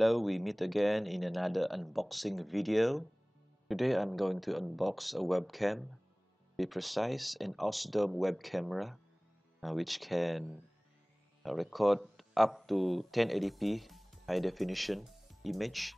Hello, we meet again in another unboxing video. Today I'm going to unbox a webcam, be precise an Ausdom web camera uh, which can uh, record up to 1080p high definition image.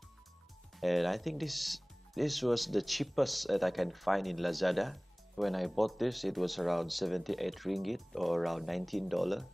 And I think this this was the cheapest that I can find in Lazada. When I bought this it was around 78 ringgit or around 19 dollar.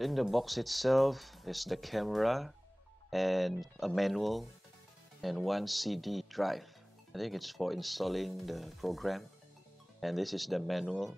In the box itself is the camera and a manual and one CD drive. I think it's for installing the program. And this is the manual.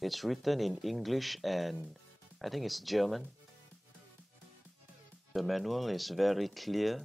It's written in English and I think it's German. The manual is very clear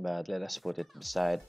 but let us put it beside.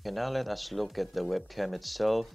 Okay now let us look at the webcam itself.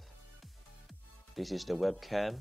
This is the webcam.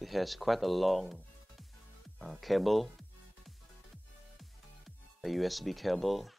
It has quite a long uh, cable a USB cable.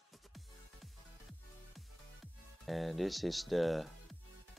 And this is the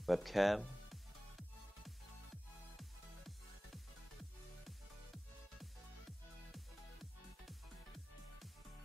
webcam.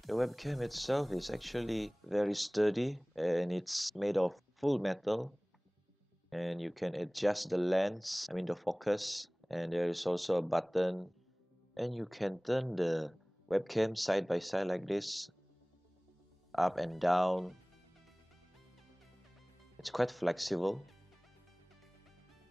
The webcam itself is actually very sturdy and it's made of full metal. And you can adjust the lens, I mean the focus. And there is also a button. And you can turn the webcam side by side like this up and down it's quite flexible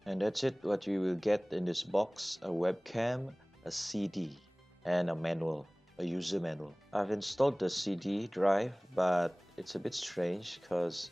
and that's it what you will get in this box a webcam a CD and a manual a user manual. I've installed the CD drive but it's a bit strange because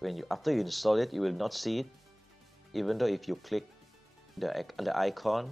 when you after you install it you will not see it even though if you click the, the icon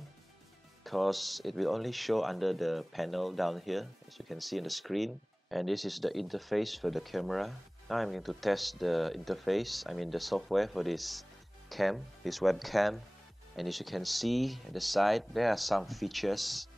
because it will only show under the panel down here as you can see on the screen. And this is the interface for the camera. Now I'm going to test the interface I mean the software for this cam this webcam. And as you can see at the side there are some features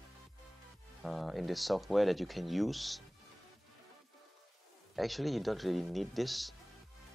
uh, in this software that you can use. Actually you don't really need this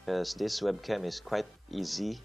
because this webcam is quite easy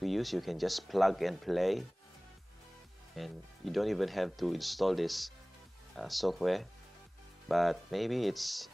to use. You can just plug and play and you don't even have to install this uh, software but maybe it's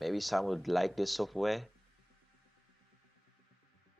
maybe some would like this software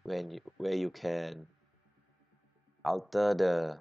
when you, where you can alter the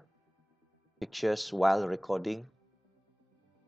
pictures while recording.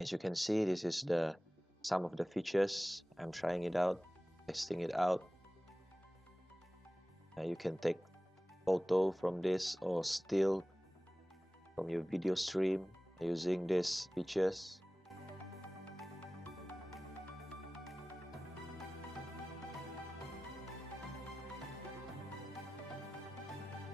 As you can see this is the some of the features. I'm trying it out testing it out. You can take photo from this or still from your video stream using these features.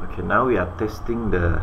Okay now we are testing the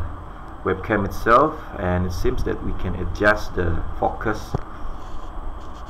webcam itself and it seems that we can adjust the focus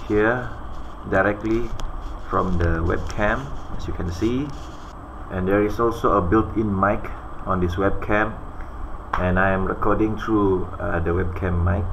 here directly from the webcam as you can see. And there is also a built-in mic on this webcam. And I am recording through uh, the webcam mic.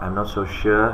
I'm not so sure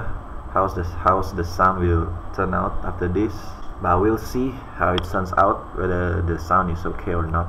how's the, how's the sound will turn out after this but we'll see how it turns out whether the sound is okay or not.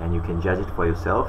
And you can judge it for yourself.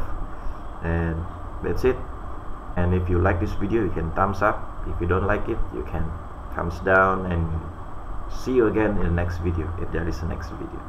And that's it. And if you like this video you can thumbs up. If you don't like it you can thumbs down and see you again in the next video if there is a next video